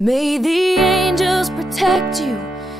May the angels protect you,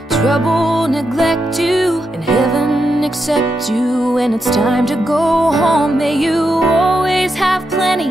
trouble neglect you, and heaven accept you when it's time to go home. May you always have plenty,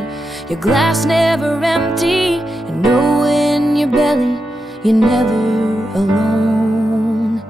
your glass never empty, and know in your belly you're never alone.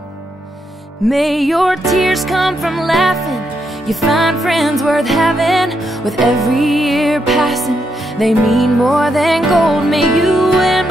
May your tears come from laughing, you find friends worth having, with every year passing. They mean more than gold. May you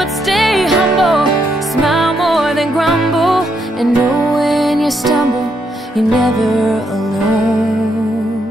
but stay humble. Smile more than grumble. And know when you stumble, you're never alone.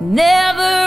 Never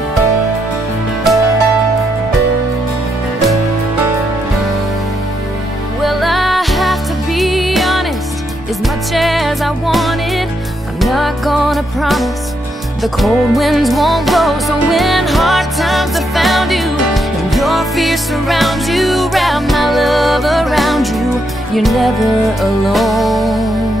much as I wanted I'm not gonna promise the cold winds won't blow. So when hard times have found you and your fear surrounds you, wrap my love around you. You're never alone.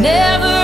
Never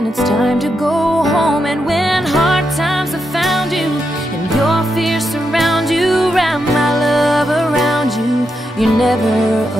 when it's time to go home. And when hard times have found you and your fears surround you, wrap my love around you. You're never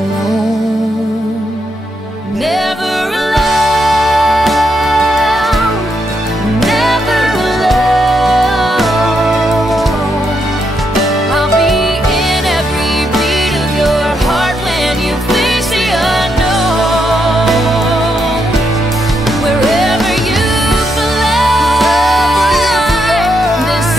alone.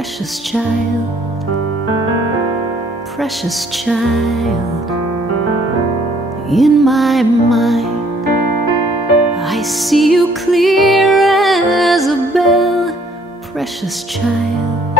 Precious child, precious child. In my mind, I see you clear as a bell, precious child,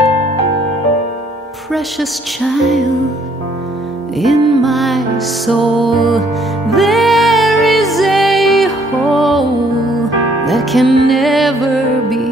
precious child in my soul there is a hole that can never be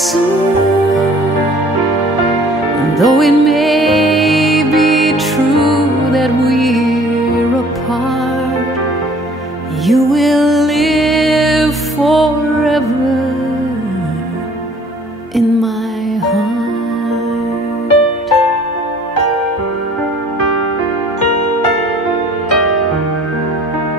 soon.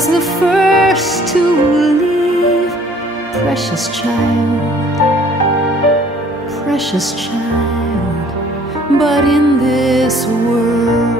Was the first to leave, precious child, precious child. But in this world,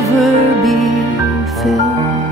never be filled.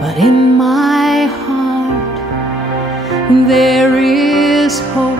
But in my heart, there is hope,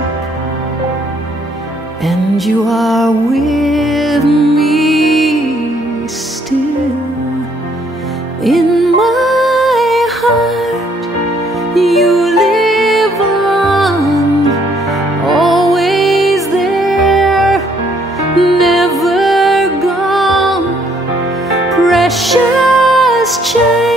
and you are with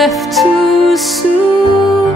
left too soon.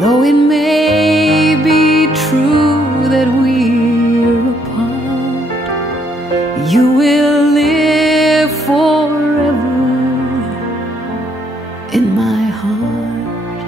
Though it may be true that we're apart, you will live forever in my heart.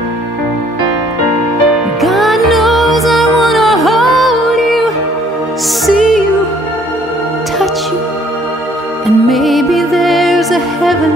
God knows I wanna hold you, see you, touch you, and maybe there's a heaven,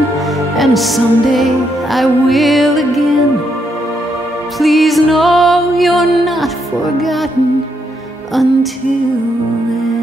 and someday I will again. Please know you're not forgotten until then.